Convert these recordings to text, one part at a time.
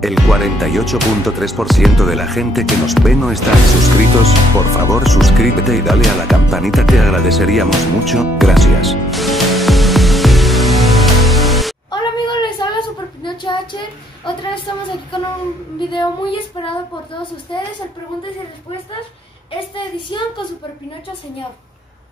El 48.3% de la gente que nos ve no están suscritos, por favor suscríbete y dale a la campanita te agradeceríamos mucho, gracias. Hola amigos, les habla Super Pinocho H. Otra vez estamos aquí con un video muy esperado por todos ustedes, el preguntas y respuestas, esta edición con Super Pinocho Señor.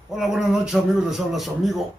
Hola, buenas noches amigos, les habla su amigo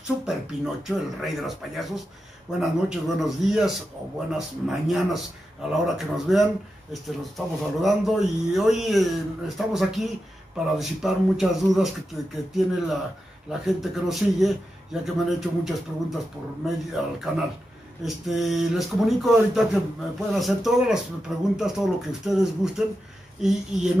Super Pinocho, el rey de los payasos. Buenas noches, buenos días o buenas mañanas a la hora que nos vean. Este, los estamos saludando y hoy eh, estamos aquí para disipar muchas dudas que, que tiene la, la, gente que nos sigue, ya que me han hecho muchas preguntas por medio al canal. Este, les comunico ahorita que me pueden hacer todas las preguntas, todo lo que ustedes gusten y, y en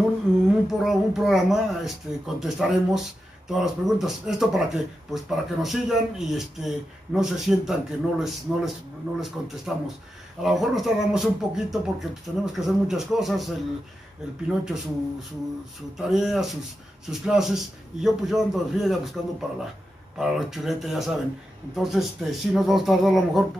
un, un, un programa este, contestaremos todas las preguntas. Esto para que, pues para que nos sigan y este, no se sientan que no les, no les, no les contestamos. A lo mejor nos tardamos un poquito porque pues, tenemos que hacer muchas cosas, el, el Pinocho su, su, su, tarea, sus, sus clases, y yo pues yo ando riega buscando para la, para los chuletes, ya saben. Entonces, este, sí nos vamos a tardar a lo mejor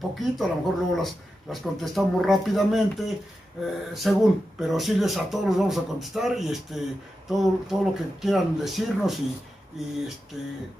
poquito, a lo mejor luego las, las contestamos rápidamente, eh, según, pero sí les a todos los vamos a contestar y este, todo, todo lo que quieran decirnos y, y este,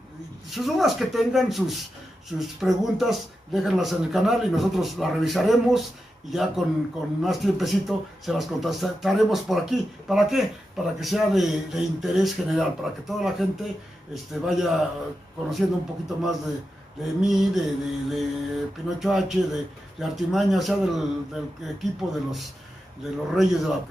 sus dudas que tengan, sus, sus preguntas, déjenlas en el canal y nosotros las revisaremos y ya con, con, más tiempecito se las contestaremos por aquí. ¿Para qué? Para que sea de, interés general, para que toda la gente este, vaya conociendo un poquito más de, de mí, de, de, Pinocho H, de, Artimaña, sea del, del, equipo de los, de los Reyes de la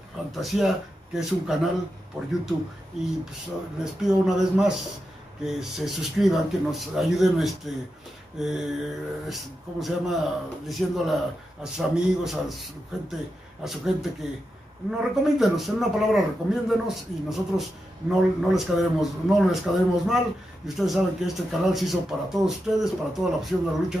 Fantasía, que es un canal por YouTube. Y pues, les pido una vez más que se suscriban, que nos ayuden, este, eh, ¿cómo se llama? Diciéndole a, sus amigos, a su gente, a su gente que nos recomiéndenos, en una palabra recomiéndenos y nosotros no, no, les caeremos, no les caeremos mal. Y ustedes saben que este canal se hizo para todos ustedes, para toda la opción de la lucha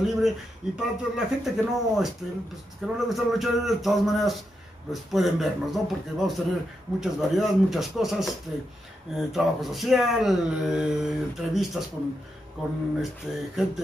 libre y para la gente que no, este, pues, que no le gusta la lucha libre, de todas maneras pues pueden vernos, ¿no? Porque vamos a tener muchas variedades, muchas cosas, este, eh, trabajo social, eh, entrevistas con, con este, gente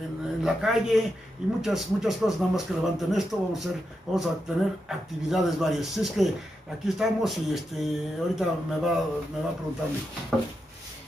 en, en, la calle y muchas, muchas cosas nada más que levanten esto, vamos a, hacer, vamos a tener actividades varias. Así es que aquí estamos y este, ahorita me va, me va a preguntar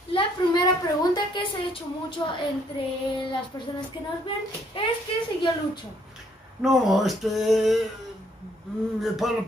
La primera pregunta que se ha hecho mucho entre las personas que nos ven es ¿qué siguió Lucho? No, este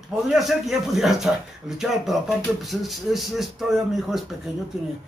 podría ser que ya pudiera hasta luchar, pero aparte, pues es, es, es, todavía mi hijo es pequeño, tiene,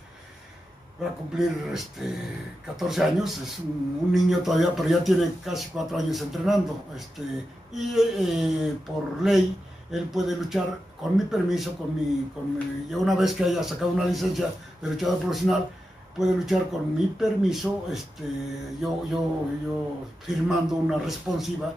va a cumplir este, 14 años, es un, un, niño todavía, pero ya tiene casi 4 años entrenando. Este, y eh, por ley, él puede luchar con mi permiso, con mi, con mi, ya una vez que haya sacado una licencia de luchador profesional, puede luchar con mi permiso, este, yo, yo, yo firmando una responsiva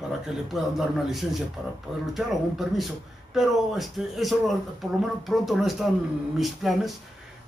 para que le puedan dar una licencia para poder luchar o un permiso. Pero este, eso por lo menos pronto no están mis planes,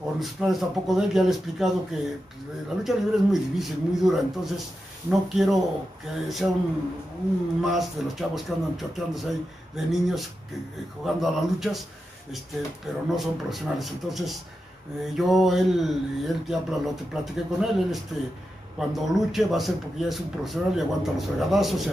o mis planes tampoco de él. Ya le he explicado que pues, la lucha libre es muy difícil, muy dura, entonces no quiero que sea un, más de los chavos que andan choteándose ahí de niños eh, jugando a las luchas, este, pero no son profesionales. Entonces eh, yo, él, él ya lo te platiqué con él, él este, cuando luche va a ser porque ya es un profesional y aguanta los fregadazos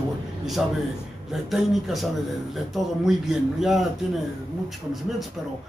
y sabe de técnica, sabe de, todo muy bien. Ya tiene muchos conocimientos, pero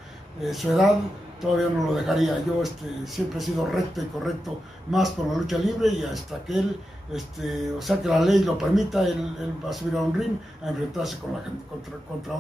eh, su edad todavía no lo dejaría. Yo este, siempre he sido recto y correcto más con la lucha libre y hasta que él, este, o sea que la ley lo permita, él, va a subir a un ring a enfrentarse contra,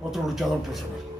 otro luchador profesional.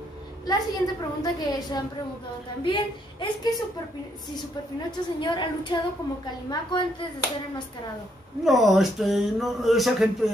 La siguiente pregunta que se han preguntado también es que Super, si Super Pinocho Señor ha luchado como Calimaco antes de ser enmascarado. No, este, no, esa gente,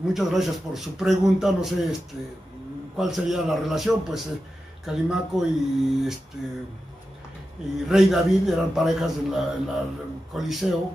muchas gracias por su pregunta, no sé este, cuál sería la relación, pues eh, Calimaco y, este, y Rey David eran parejas en, la, el Coliseo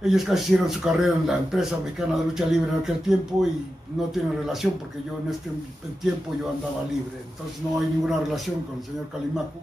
ellos casi hicieron su carrera en la empresa mexicana de lucha libre en aquel tiempo y no tienen relación porque yo en este tiempo yo andaba libre. Entonces no hay ninguna relación con el señor Calimaco,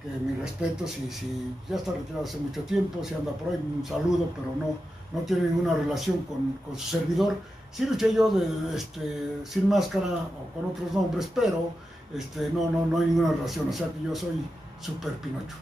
que mi respeto, si, si ya está retirado hace mucho tiempo, si anda por ahí, un saludo, pero no, no tiene ninguna relación con, con su servidor. Sí luché yo de, este, sin máscara o con otros nombres, pero este, no, no, no hay ninguna relación, o sea que yo soy super Pinocho.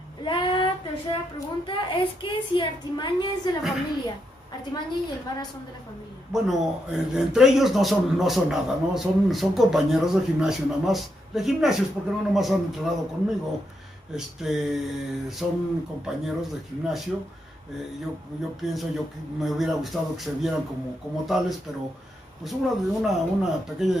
La tercera pregunta es que si Artimaña es de la familia. Artimaña y el Vara son de la familia. Bueno, eh, entre ellos no son, no son nada, ¿no? Son, son compañeros de gimnasio nada más. De gimnasios, porque no nomás han entrenado conmigo. Este, son compañeros de gimnasio. Eh, yo, yo pienso, yo que me hubiera gustado que se vieran como, como tales, pero pues una, una, una pequeña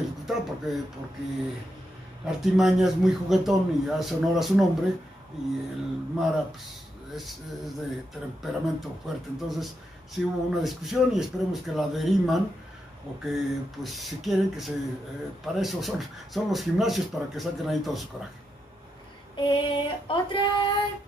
dificultad porque, porque Artimaña es muy juguetón y hace honor a su nombre y el Mara pues, es, es de temperamento fuerte. Entonces, sí hubo una discusión y esperemos que la deriman o que, pues, si quieren, que se, eh, para eso son, son los gimnasios, para que saquen ahí todo su coraje. Eh, otra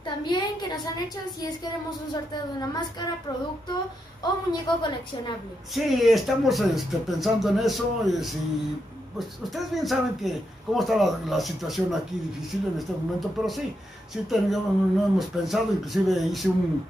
también que nos han hecho si es queremos un sorteo de una máscara, producto o muñeco coleccionable. Sí, estamos este, pensando en eso. Y si, pues, ustedes bien saben que cómo está la, situación aquí difícil en este momento, pero sí, sí tenemos, no hemos pensado, inclusive hice un,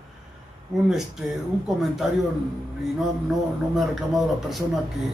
un, este, un comentario y no, no, no, me ha reclamado la persona que eh,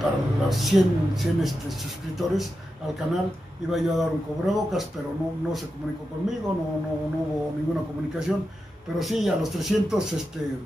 para los 100, 100 este, suscriptores al canal iba yo a dar un cobrebocas, pero no, no se comunicó conmigo, no, no, no, hubo ninguna comunicación. Pero sí, a los 300, este,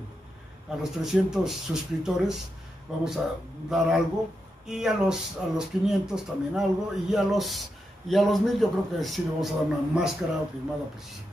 a los 300 suscriptores vamos a dar algo y a los, a los 500 también algo y a los, y a los 1000 yo creo que sí le vamos a dar una máscara firmada por su servidor.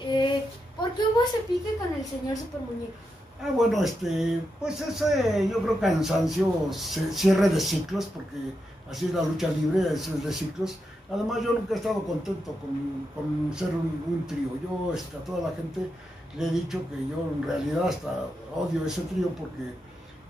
Eh, ¿Por qué hubo ese pique con el señor Super Muñeco? Ah, bueno, este, pues ese, yo creo cansancio, cierre de ciclos, porque así es la lucha libre, es de ciclos. Además, yo nunca he estado contento con, con ser un, un, trío. Yo este, a toda la gente le he dicho que yo en realidad hasta odio ese trío porque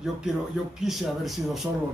yo quiero, yo quise haber sido solo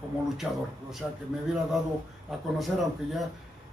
como luchador, o sea, que me hubiera dado a conocer, aunque ya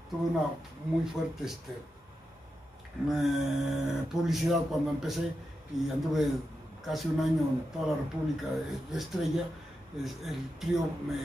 tuve una muy fuerte este, eh, publicidad cuando empecé y anduve casi un año en toda la República de Estrella, el trío me,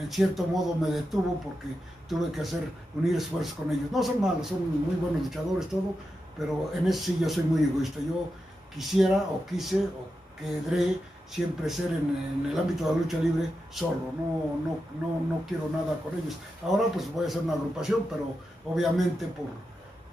en cierto modo me detuvo porque tuve que hacer unir esfuerzos con ellos. No son malos, son muy buenos luchadores, todo, pero en ese sí yo soy muy egoísta. Yo quisiera o quise o querré siempre ser en, el ámbito de la lucha libre solo, no, no, no, no quiero nada con ellos. Ahora pues voy a hacer una agrupación, pero obviamente por,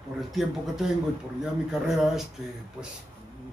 por el tiempo que tengo y por ya mi carrera, este, pues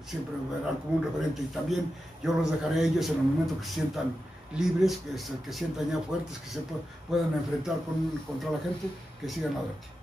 siempre me verán como un referente y también yo los dejaré a ellos en el momento que se sientan libres, que, se, que sientan ya fuertes, que se puedan enfrentar con, contra la gente, que sigan adelante.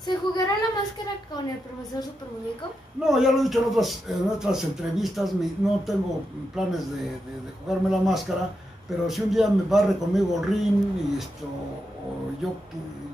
¿Se jugará la máscara con el profesor Super Muñeco? No, ya lo he dicho en otras, en otras entrevistas, no tengo planes de, jugarme la máscara, pero si un día me barre conmigo el ring y esto, o yo,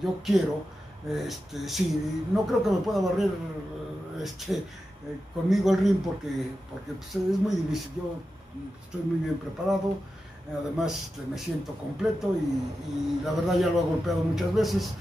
yo quiero, este, sí, no creo que me pueda barrer este, eh, conmigo el ring porque, porque pues, es muy difícil. Yo estoy muy bien preparado, además este, me siento completo y, y, la verdad ya lo he golpeado muchas veces,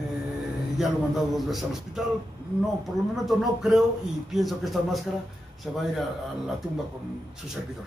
eh, ya lo he mandado dos veces al hospital. No, por el momento no creo y pienso que esta máscara se va a ir a, a la tumba con su servidor.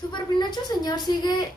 Super Pinocho, señor, sigue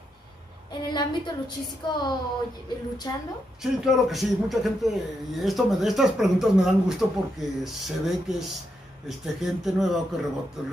en el ámbito luchístico luchando? Sí, claro que sí, mucha gente, y esto me, estas preguntas me dan gusto porque se ve que es este, gente nueva que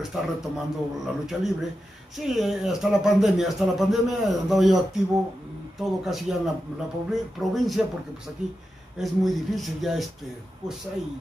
está retomando la lucha libre. Sí, eh, hasta la pandemia, hasta la pandemia andaba yo activo todo casi ya en la, la provincia porque pues aquí es muy difícil ya este, pues hay,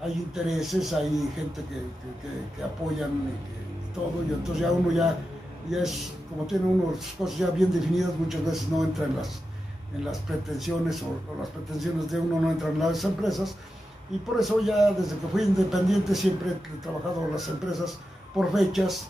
hay intereses, hay gente que, que, apoyan y todo, y entonces ya uno ya y es como tiene unas cosas ya bien definidas, muchas veces no entra en las, en las pretensiones o, las pretensiones de uno no entran en las empresas. Y por eso ya desde que fui independiente siempre he trabajado en las empresas por fechas,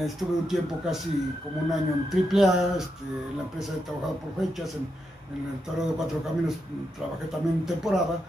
estuve un tiempo casi como un año en AAA, este, en la empresa he trabajado por fechas, en, en el Toreo de Cuatro Caminos trabajé también temporada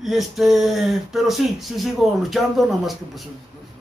y este, pero sí, sí sigo luchando, nada más que pues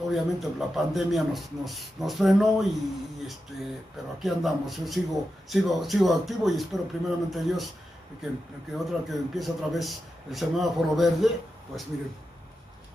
obviamente la pandemia nos, nos, nos frenó y, este, pero aquí andamos, yo sigo, sigo, sigo activo y espero primeramente Dios que, que, otra, que empiece otra vez el semáforo verde, pues miren,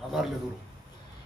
a darle duro.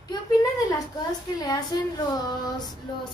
¿Qué opina de las cosas que le hacen los, los,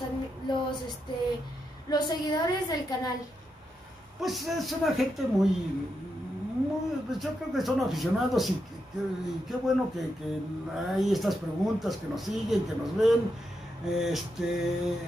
los, este, los seguidores del canal? Pues es una gente muy, muy pues yo creo que son aficionados y qué bueno que, hay estas preguntas que nos siguen, que nos ven. Este,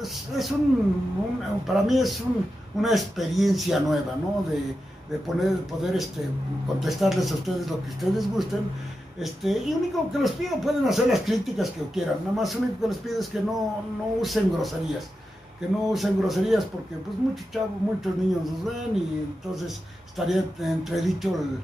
es, es un, para mí es un, una experiencia nueva, ¿no? De, poner, poder este, contestarles a ustedes lo que ustedes gusten. Este, y único que les pido, pueden hacer las críticas que quieran, nada más único que les pido es que no usen groserías, que no usen groserías porque pues muchos chavos, muchos niños nos ven y entonces estaría entredicho el,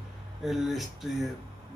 el, este,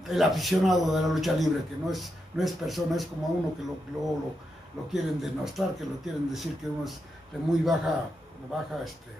el aficionado de la lucha libre, que no es, no es persona, es como a uno que lo, lo, lo, quieren denostar, que lo quieren decir que uno es de muy baja, baja este,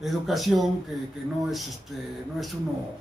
educación, que, que no, es, este, no es uno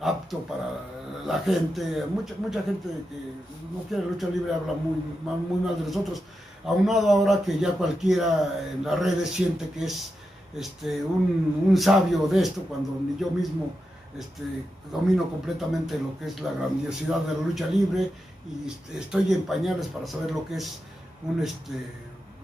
apto para la gente. Mucha, mucha gente que no quiere lucha libre habla muy, muy mal de nosotros. Aunado ahora que ya cualquiera en las redes siente que es este, un, un sabio de esto, cuando ni yo mismo este, domino completamente lo que es la grandiosidad de la lucha libre y este, estoy en pañales para saber lo que es un este,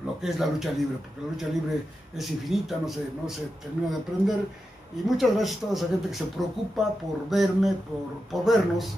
lo que es la lucha libre, porque la lucha libre es infinita, no se, no se termina de aprender. Y muchas gracias a toda esa gente que se preocupa por verme, por, por vernos,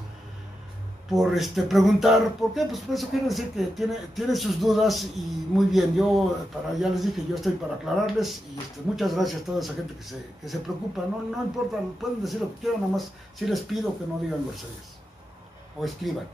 por este, preguntar, ¿por qué? Pues eso quiere decir que tiene, tiene sus dudas y muy bien, yo para, ya les dije, yo estoy para aclararles y este, muchas gracias a toda esa gente que se, que se preocupa, no, no importa, pueden decir lo que quieran, nada más si les pido que no digan groserías o escriban.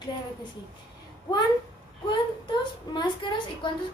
Claro que sí. ¿Cuán, ¿Cuántas máscaras y cuántos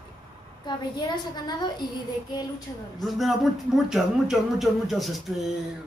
cabelleras ha ganado y de qué luchadores? Pues mira, muchas, muchas, muchas, muchas. Este,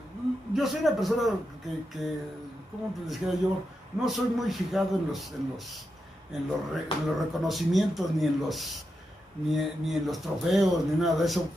yo soy una persona que, que ¿cómo te decía yo? No soy muy fijado en los, en los, en los, en los reconocimientos ni en los, ni, ni, en los trofeos ni nada de eso.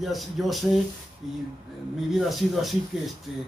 Ya, yo sé y mi vida ha sido así que este,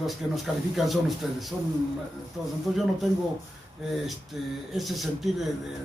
los que nos califican son ustedes, son todos. Entonces yo no tengo este, ese sentido de, de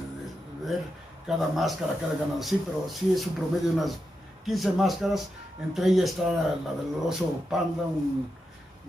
ver cada máscara, cada ganador. Sí, pero sí es un promedio de unas 15 máscaras. Entre ellas está la del oso panda, un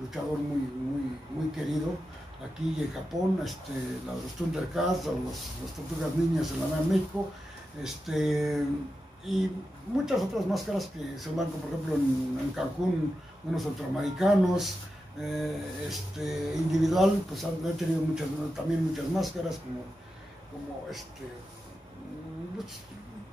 luchador muy, muy, muy querido aquí en Japón, este, la los Thundercats, los, los Tortugas Niñas en la de México, este, y muchas otras máscaras que se van, por ejemplo en, Cancún, unos centroamericanos, eh, este, individual, pues he tenido muchas, también muchas máscaras, como, como este,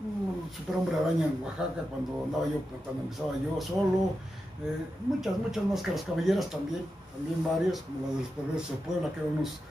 un superhombre araña en Oaxaca cuando andaba yo, cuando empezaba yo solo, eh, muchas, muchas máscaras cabelleras también, también varias, como las de los perversos de Puebla, que eran unos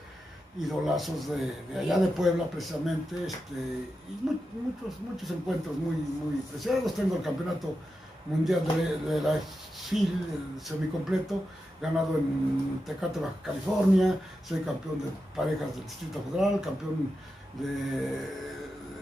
idolazos de, allá de Puebla precisamente, este, y muchos, muchos encuentros muy, muy preciados. Tengo el campeonato mundial de, la FIL, el semicompleto, ganado en Tecate, California, soy campeón de parejas del Distrito Federal, campeón de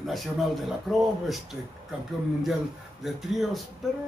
nacional de la CROB, este, campeón mundial de tríos, pero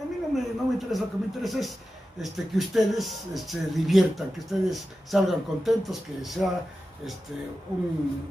a mí no me, no me interesa, lo que me interesa es este, que ustedes se este, diviertan, que ustedes salgan contentos, que sea este,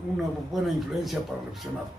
una buena influencia para el aficionado.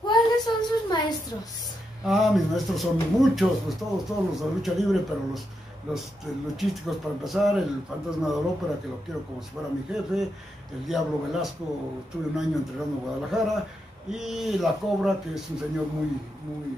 ¿Cuáles son sus maestros? Ah, mis maestros son muchos, pues todos, todos los de lucha libre, pero los los luchísticos para empezar, el fantasma de la ópera, que lo quiero como si fuera mi jefe, el Diablo Velasco, tuve un año entrenando en Guadalajara, y la Cobra, que es un señor muy, muy,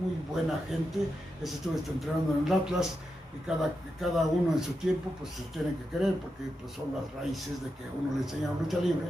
muy buena gente, ese estuve entrenando en el Atlas, y cada, cada uno en su tiempo pues se tiene que querer, porque pues, son las raíces de que uno le enseña lucha libre,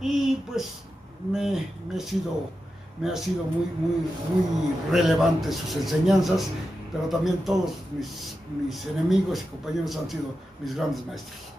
y pues me, me, he sido, me ha sido muy, muy, muy relevante sus enseñanzas, pero también todos mis, mis enemigos y compañeros han sido mis grandes maestros.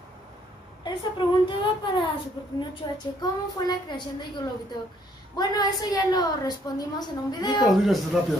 Esta pregunta va para Super Pinocho H. ¿Cómo fue la creación de Globito? Bueno, eso ya lo respondimos en un video.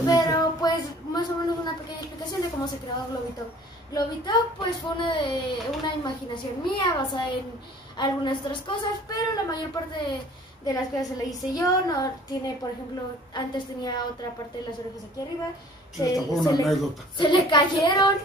Pero pues más o menos una pequeña explicación de cómo se creó Globito. Globito pues fue una, de, una imaginación mía basada en algunas otras cosas, pero la mayor parte de, las cosas se la hice yo. No tiene, por ejemplo, antes tenía otra parte de las orejas aquí arriba se, le, cayeron,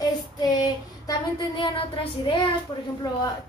este, también tenían otras ideas, por ejemplo, ah,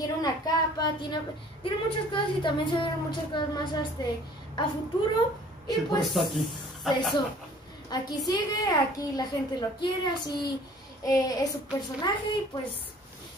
tiene una capa, tiene, tiene muchas cosas y también se ven muchas cosas más este, a futuro y pues eso, aquí sigue, aquí la gente lo quiere, así eh, es su personaje y pues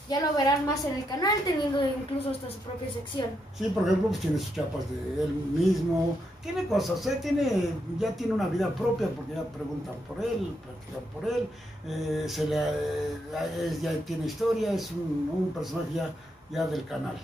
ya lo verán más en el canal, teniendo incluso hasta su propia sección. Sí, por ejemplo, pues tiene sus chapas de él mismo, tiene cosas, ¿eh? tiene, ya tiene una vida propia porque ya preguntan por él, practican por él, eh, se le, eh, ya tiene historia, es un, personaje ya, ya del canal.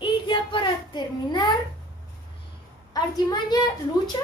Y ya para terminar, Artimaña lucha.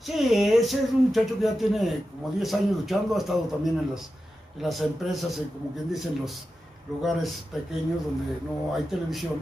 Sí, ese es un muchacho que ya tiene como 10 años luchando, ha estado también en las, en las empresas, como quien dicen, los lugares pequeños donde no hay televisión.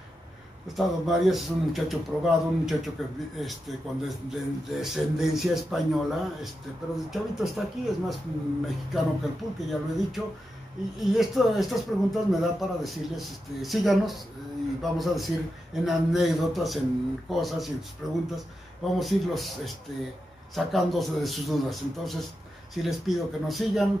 Estado Marías es un muchacho probado, un muchacho que, este, con descendencia española, este, pero el chavito está aquí, es más mexicano que el pulque, ya lo he dicho. Y, esto, estas preguntas me da para decirles, este, síganos eh, y vamos a decir en anécdotas, en cosas y en sus preguntas, vamos a irlos este, sacándose de sus dudas. Entonces, si les pido que nos sigan,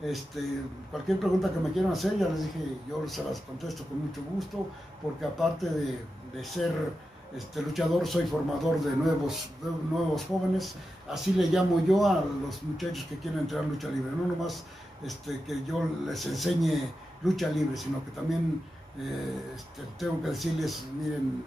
este, cualquier pregunta que me quieran hacer, ya les dije, yo se las contesto con mucho gusto, porque aparte de, ser este, luchador, soy formador de nuevos, nuevos jóvenes, así le llamo yo a los muchachos que quieren entrar en lucha libre, no nomás este, que yo les enseñe lucha libre, sino que también eh, este, tengo que decirles, miren,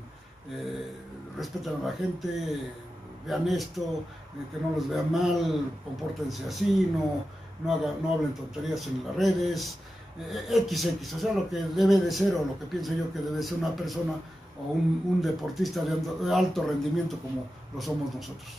eh, respeten a la gente, vean esto, eh, que no los vean mal, compórtense así, no, no, no hablen tonterías en las redes, XX, eh, o sea, lo que debe de ser o lo que pienso yo que debe ser una persona o un, deportista de, alto rendimiento como lo somos nosotros.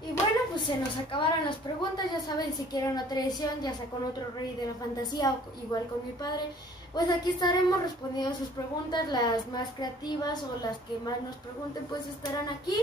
Y bueno, pues se nos acabaron las preguntas, ya saben, si quieren una tradición, ya sea con otro rey de la fantasía o igual con mi padre, pues aquí estaremos respondiendo sus preguntas, las más creativas o las que más nos pregunten, pues estarán aquí.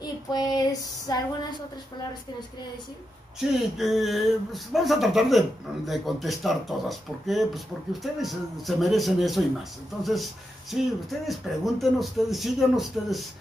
Y pues algunas otras palabras que nos quería decir. Sí, pues, vamos a tratar de, contestar todas. ¿Por qué? Pues porque ustedes se merecen eso y más. Entonces, sí, ustedes pregúntenos, ustedes síganos, ustedes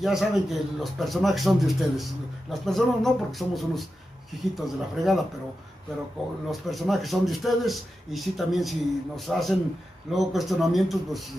ya saben que los personajes son de ustedes. Las personas no, porque somos unos hijitos de la fregada, pero, pero los personajes son de ustedes y sí también si nos hacen luego cuestionamientos, pues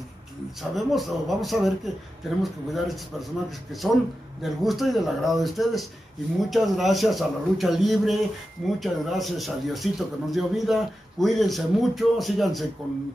sabemos o vamos a ver que tenemos que cuidar estos personajes que son del gusto y del agrado de ustedes. Y muchas gracias a la lucha libre, muchas gracias a Diosito que nos dio vida. Cuídense mucho, síganse con,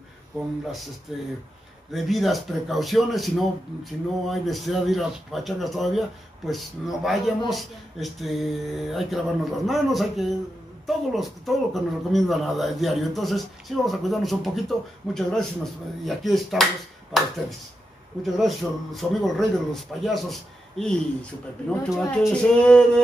las este, debidas precauciones. Si no, si no hay necesidad de ir a pachangas todavía, pues no vayamos. Este, hay que lavarnos las manos, hay que todo, los, todo lo que nos recomiendan a, diario. Entonces, sí vamos a cuidarnos un poquito. Muchas gracias y aquí estamos para ustedes. Muchas gracias, su amigo el rey de los payasos y Super Pinocho H se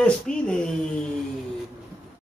despide.